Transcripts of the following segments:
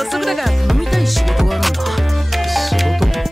早速だが飲みたい仕事があるんだ。仕事だが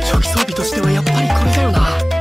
初期装備としてはやっぱりこれだよな。